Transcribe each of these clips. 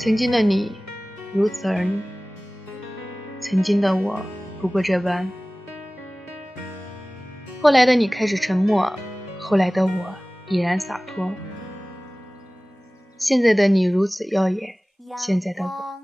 曾经的你，如此而已；曾经的我，不过这般。后来的你开始沉默，后来的我已然洒脱。现在的你如此耀眼，现在的我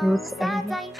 如此而已。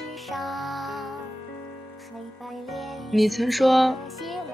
你曾说，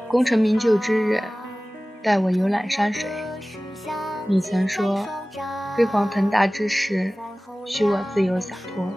功成名就之日，带我游览山水。你曾说。飞黄腾达之时，许我自由洒脱。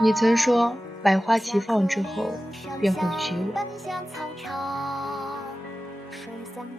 你曾说，百花齐放之后，便会娶我。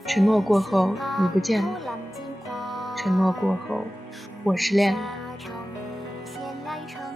承诺过后，你不见了；承诺过后，我失恋了；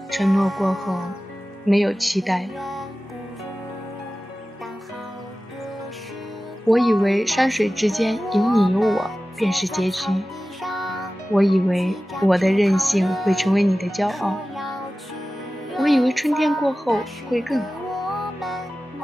承诺过后，没有期待。我以为山水之间有你有我，便是结局。我以为我的任性会成为你的骄傲，我以为春天过后会更好。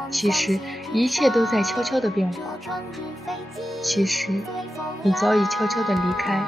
其实一切都在悄悄的变化，其实你早已悄悄的离开，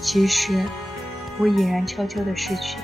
其实我已然悄悄的失去。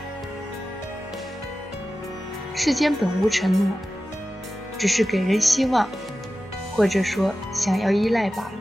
世间本无承诺，只是给人希望，或者说想要依赖罢了。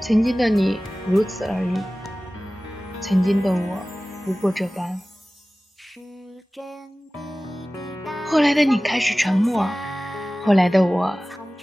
曾经的你如此而已，曾经的我不过这般。后来的你开始沉默，后来的我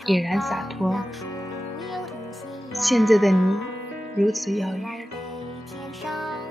已然洒脱。现在的你如此遥远，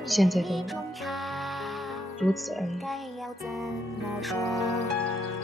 现在的我如此而已。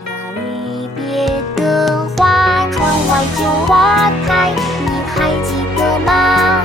离别的花，窗外就花开。你还记得吗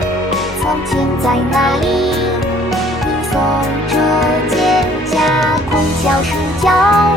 从前在哪里？你送着蒹葭，空教室角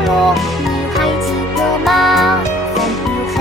落，你还记得吗？风雨黑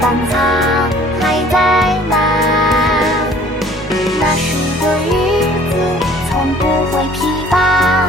板擦还在吗？那时的日子从不会疲乏，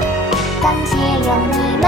感谢有你们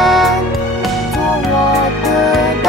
我的灯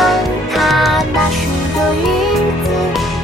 塔。那时的日子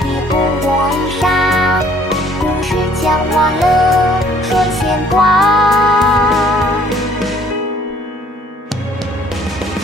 也不过一刹。讲完了，说牵挂。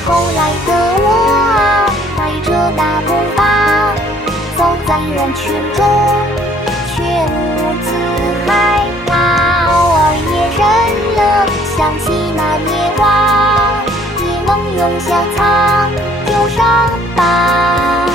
后来的我啊，迈着大步伐，走在人群中，能用笑擦旧伤疤。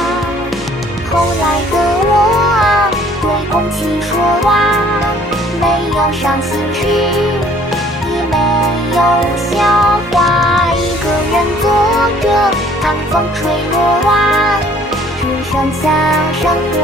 后来的我啊，对空气说话。没有伤心事，也没有笑话。一个人坐着，看风吹落花，只剩下生活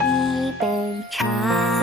一杯茶。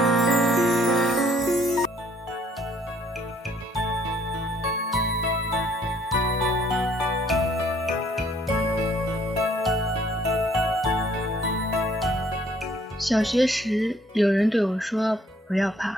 小学时，有人对我说：“不要怕，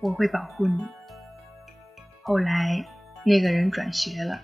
我会保护你。”后来，那个人转学了。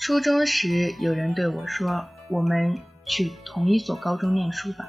初中时，有人对我说：“我们去同一所高中念书吧。”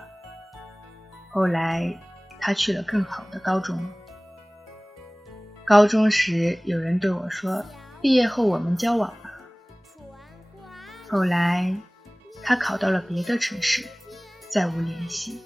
后来，他去了更好的高中。高中时，有人对我说：“毕业后我们交往吧。”后来，他考到了别的城市。再无联系。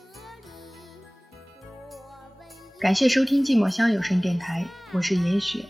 感谢收听寂寞乡有声电台，我是严雪，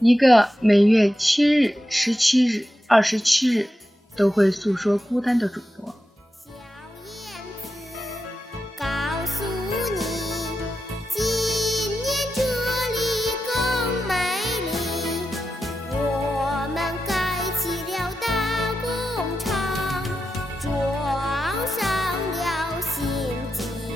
一个每月七日、十七日、二十七日都会诉说孤单的主播。